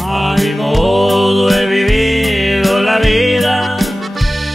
A mi modo he vivido la vida,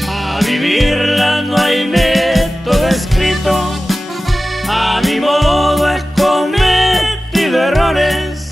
a vivirla no hay método escrito, a mi modo he cometido errores,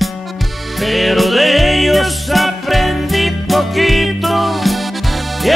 pero de ellos aprendí poquito y he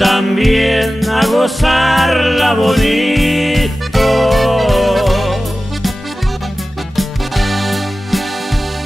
también a gozarla bonito.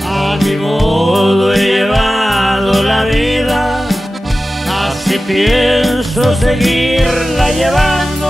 A mi modo he llevado la vida, así pienso seguirla llevando.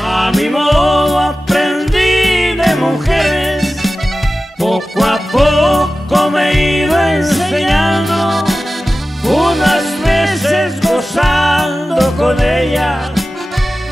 A mi modo aprendí de mujeres, poco a poco me he ido enseñando,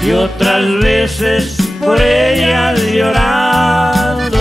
y otras veces por ellas llorando.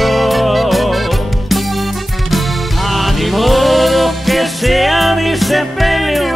A mi modo que sea mi sepelio,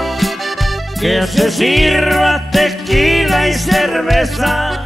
que se sirva tequila y cerveza,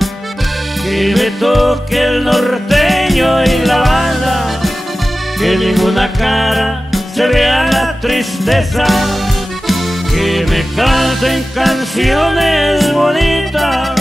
que me toque el norteño y la banda, que ninguna cara se vea la tristeza, que me canten canciones bonitas,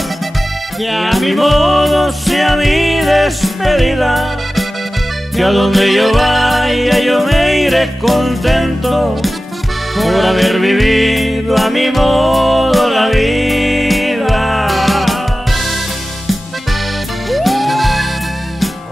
que a mi modo sea mi despedida que a donde yo vaya yo me iré contento por haber vivido a mi modo la vida.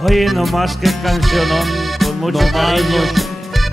Oye, nomás que cancionón con mucho Nomás cariño.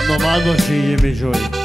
no, nomás no sigue mi Joy.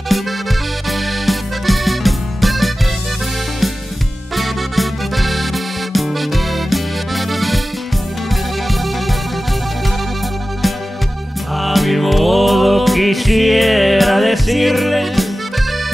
Quisiera decirles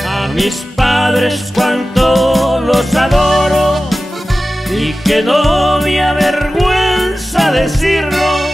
a mis padres cuánto los adoro y que no me avergüenza decirlo,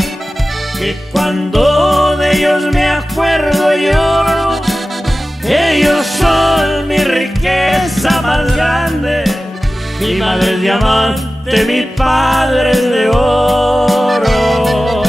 que cuando de ellos me acuerdo lloro, ellos son mi riqueza más grande, mi madre es diamante, mi padre de oro.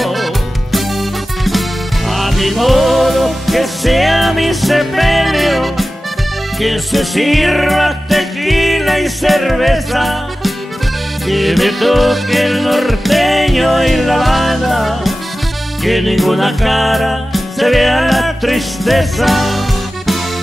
A que sea mi sepelio, que se sirva tequila y cerveza, que me toque el norteño y la banda, que ninguna cara se vea la tristeza,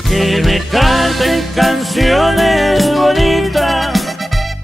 que me canten canciones bonitas,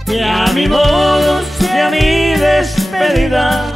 que a mi modo sea mi despedida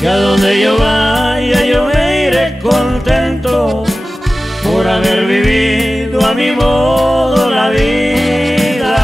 que a donde yo vaya por haber vivido a mi modo la vida.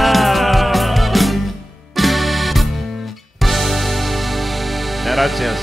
Gracias.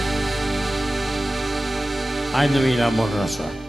Ay, no miramos raza.